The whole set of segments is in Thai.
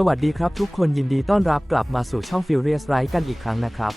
สวัสดีครับทุกคนยินดีต้อนรับกลับมาสู่ช่อง Furious Ride กันอีกครั้งนะครับ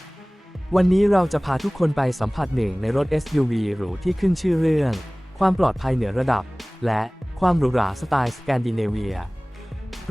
วันนี้เราจะพาทุกคนไปสัมผัสหนึ่งในรถ SUV หรูที่ขึ้นชื่อเรื่อง ความปลอดภัยเหนือระดับ และความหรูหราสไตล์สแกนดิเนเวีย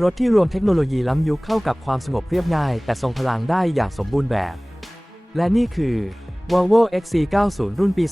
รถที่รวมเทคโนโลยีล้ำยุคเข้ากับความสงบเรียบง่าย แต่ทรงพลังได้อย่างสมบูรณ์แบบ และนี่คือ Volvo XC90 รุ่นปี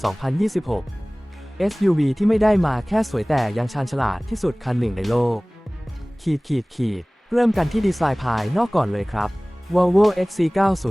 2026 SUV ที่ไม่ได้มาแค่สวยแต่ยังชาญฉลาดที่สุดคันหนึ่งในโลก ขีดขีดขีด เริ่มกันที่ดีไซน์ภายนอกก่อนเลยครับ Volvo XC90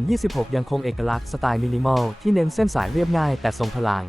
2026 ยังคงเอกลักษณ์สไตล์มินิมอลที่เน้นเส้นสายเรียบง่ายแต่ทรงพลัง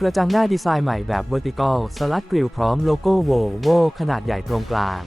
กระจังหน้าดีไซน์ใหม่แบบ Vertical สลัดกริลพร้อมโลโก้ Volvo ขนาดใหญ่ตรงกลาง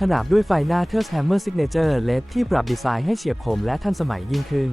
ขนาบด้วยไฟหน้า t u r s Hammer Signature LED ที่ปรับดีไซน์ให้เฉียบคมและทันสมัยยิ่งขึ้น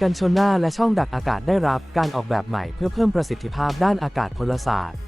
กันชนหน้าและช่องดักอากาศได้รับการออกแบบใหม่เพื่อเพิ่มประสิทธิภาพด้านอากาศพลศาสตร์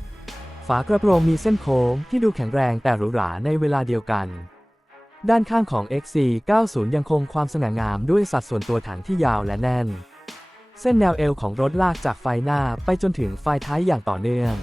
ฝากระโปรงมีเส้นโค้งที่ดูแข็งแรงแต่หรูหราในเวลาเดียวกัน ด้านข้างของ XC90 ยังคงความสง่างามด้วยสัดส่วนตัวถังที่ยาวและแน่น เส้นแนวเอวของรถลากจากไฟหน้าไปจนถึงไฟท้ายอย่างต่อเนื่อง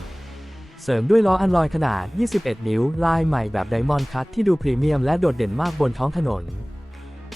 เสริมด้วยล้ออันลอยขนาด 21 นิ้ว ลายใหม่แบบไดมอนด์คัตที่ดูพรีเมียมและโดดเด่นมากบนท้องถนน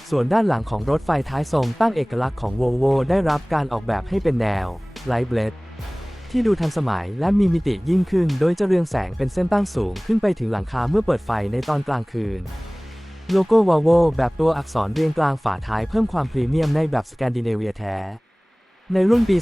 ส่วนด้านหลังของรถไฟท้ายทรงตั้งเอกลักษณ์ของ Volvo ได้รับการออกแบบให้เป็นแนว Light b l a d ที่ดูทันสมัยและมีมิติยิ่งขึ้น โดยจะเรืองแสงเป็นเส้นตั้งสูงขึ้นไปถึงหลังคาเมื่อเปิดไฟในตอนกลางคืน โลโก้ Volvo แบบตัวอักษรเรียงกลางฝาท้ายเพิ่มความพรีเมียมในแบบสแกนดิเนเวียแท้ ในรุ่นปี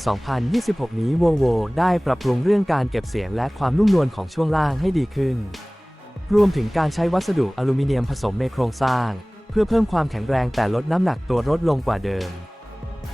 2026 นี้ Volvo ได้ปรับปรุงเรื่องการเก็บเสียงและความนุ่มนวลของช่วงล่างให้ดีขึ้น รวมถึงการใช้วัสดุอลูมิเนียมผสมในโครงสร้าง เพื่อเพิ่มความแข็งแรงแต่ลดน้ำหนักตัวรถลงกว่าเดิม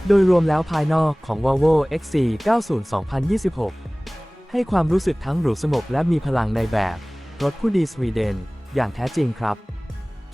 โดยรวมแล้วภายนอกของ Volvo XC90 2026 ให้ความรู้สึกทั้งหรูสงบและมีพลังในแบบ รถผู้ดีสวีเดน อย่างแท้จริงครับ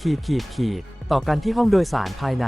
ขีดขีดขีด ต่อกันที่ห้องโดยสารภายใน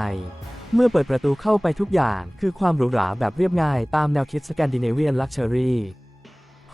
เมื่อเปิดประตูเข้าไปทุกอย่างคือความหรูหราแบบเรียบง่ายตามแนวคิดสแกนดิเนเวียนลักชัวรี่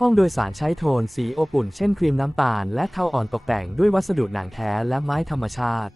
ห้องโดยสารใช้โทนสีอบอุ่นเช่นครีมน้ำตาลและเทาอ่อนตกแต่งด้วยวัสดุหนังแท้และไม้ธรรมชาติ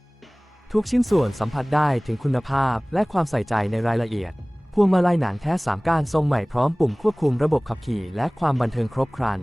ทุกชิ้นส่วนสัมผัสได้ถึงคุณภาพและความใส่ใจในรายละเอียด พวงมาลัยหนังแท้ 3 ก้านทรงใหม่พร้อมปุ่มควบคุมระบบขับขี่และความบันเทิงครบครัน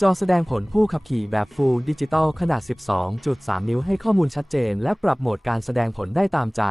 จอแสดงผลผู้ขับขี่แบบ Full Digital ขนาด 12.3 นิ้วให้ข้อมูลชัดเจน และปรับโหมดการแสดงผลได้ตามใจ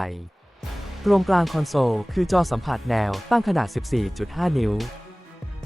ตรงกลางคอนโซลคือจอสัมผัสแนวตั้งขนาด 14.5 นิ้ว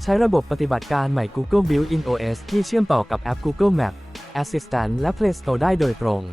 ใช้ระบบปฏิบัติการใหม่ Google Built-in OS ที่เชื่อมต่อกับแอป Google Map Assistant และ Play Store ได้โดยตรง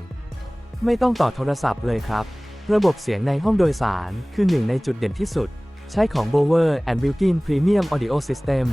ไม่ต้องต่อโทรศัพท์เลยครับ ระบบเสียงในห้องโดยสารคือหนึ่งในจุดเด่นที่สุด ใช้ของ Bowers and Wilkin Premium Audio System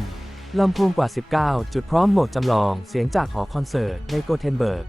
ลำโพงกว่า 19 จุดพร้อมโหมดจำลองเสียงจากหอคอนเสิร์ตในโกเทนเบิร์ก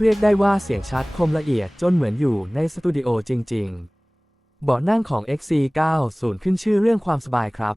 เรียกได้ว่าเสียงชัดคมละเอียดจนเหมือนอยู่ในสตูดิโอจริง ๆ เบาะนั่งของ XC90 ขึ้นชื่อเรื่องความสบายครับ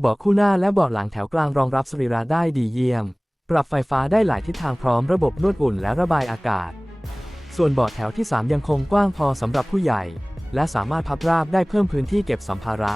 เบาะคู่หน้าและเบาะหลังแถวกลางรองรับสรีระได้ดีเยี่ยม ปรับไฟฟ้าได้หลายทิศทางพร้อมระบบนวดอุ่นและระบายอากาศ ส่วนเบาะแถวที่ 3 ยังคงกว้างพอสำหรับผู้ใหญ่ และสามารถพับราบได้เพิ่มพื้นที่เก็บสัมภาระ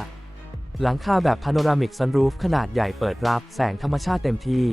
หลังคาแบบพาโนรามิกซันรูฟขนาดใหญ่เปิดรับแสงธรรมชาติเต็มที่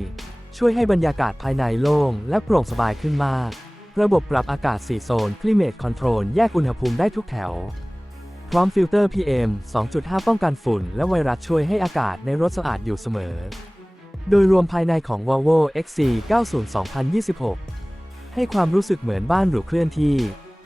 ช่วยให้บรรยากาศภายในโล่งและโปร่งสบายขึ้นมาก ระบบปรับอากาศ 4 โซน Climate Control แยกอุณหภูมิได้ทุกแถว พร้อมฟิลเตอร์ PM 2.5 ป้องกันฝุ่น และไวรัสช่วยให้อากาศในรถสะอาดอยู่เสมอ โดยรวมภายในของ Volvo XC90 2026 ให้ความรู้สึกเหมือนบ้านหรูเคลื่อนที่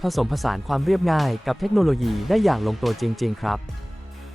ผสมผสานความเรียบง่ายกับเทคโนโลยีได้อย่างลงตัวจริง ๆ ครับ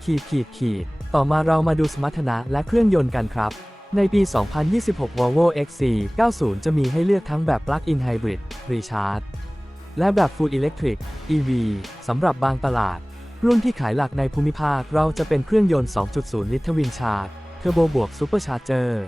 ขีดขีดขีดต่อมาเรามาดูสมรรถนะและเครื่องยนต์กันครับ ในปี 2026 Volvo XC90 จะมีให้เลือกทั้งแบบ Plug-in Hybrid Recharge และแบบ Full Electric EV สำหรับบางตลาด รุ่นที่ขายหลักในภูมิภาคเราจะเป็นเครื่องยนต์ 2.0 ลิตรวินชาร์จเทอร์โบบวกซูเปอร์ชาร์เจอร์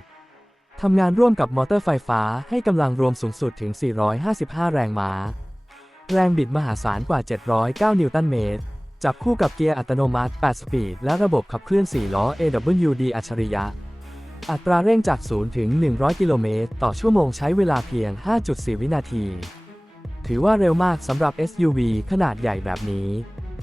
ทำงานร่วมกับมอเตอร์ไฟฟ้าให้กำลังรวมสูงสุดถึง 455 แรงม้า แรงบิดมหาศาลกว่า 709 นิวตันเมตร จับคู่กับเกียร์อัตโนมัติ 8 สปีด และระบบขับเคลื่อน 4 ล้อ AWD อัจฉริยะ อัตราเร่งจาก 0 ถึง 100 กิโลเมตร ต่อชั่วโมงใช้เวลาเพียง 5.4 วินาที ถือว่าเร็วมากสำหรับ SUV ขนาดใหญ่แบบนี้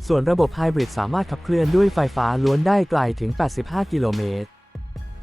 ส่วนระบบไฮบริดสามารถขับเคลื่อนด้วยไฟฟ้าล้วนได้ไกลถึง 85 กิโลเมตร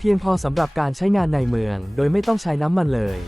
เพียงพอสำหรับการใช้งานในเมือง โดยไม่ต้องใช้น้ำมันเลย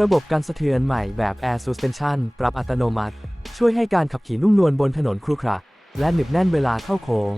ระบบการสะเทือนใหม่แบบ Air Suspension ปรับอัตโนมัติ ช่วยให้การขับขี่นุ่มนวลบนถนนครุขระและหนึบแน่นเวลาเข้าโค้ง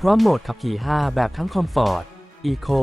พร้อมโหมดขับขี่ 5 แบบทั้ง Comfort Eco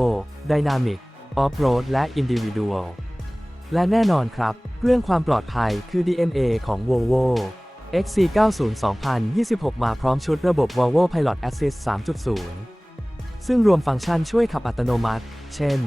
Dynamic Off-road และ Individual และแน่นอนครับ เรื่องความปลอดภัยคือ DNA ของ Volvo XC90 2026 มาพร้อมชุดระบบ Volvo Pilot Assist 3.0 ซึ่งรวมฟังก์ชันช่วยขับอัตโนมัติ เช่น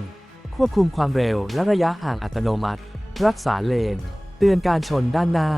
ควบคุมความเร็วและระยะห่างอัตโนมัติ รักษาเลน เตือนการชนด้านหน้า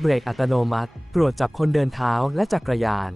เบรกอัตโนมัติตรวจจับคนเดินเท้าและจักรยาน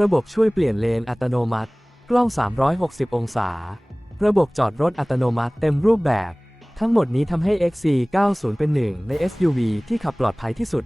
ระบบช่วยเปลี่ยนเลนอัตโนมัติ กล้อง 360 องศา ระบบจอดรถอัตโนมัติเต็มรูปแบบ ทั้งหมดนี้ทำให้ XC90 เป็นหนึ่งใน SUV ที่ขับปลอดภัยที่สุด